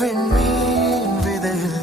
விண்மீன் விதையில்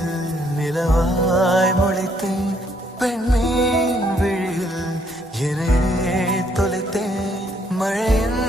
நிலவாய் முளைத்தேன் பெண்மீன் விழியில் என்னையே தொலைத்தேன். மழையின்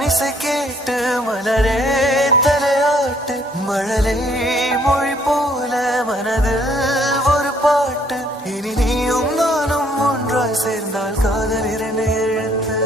இசை கேட்டு மலரே தலையாட்டு. மழலை மொழி போல மனதில் ஒரு பாட்டு. இனி நீயும் நானும் ஒன்றாய் சேர்ந்தால் காதல் இரண்டு எழுத்து.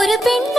ஒரு பெண்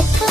let go.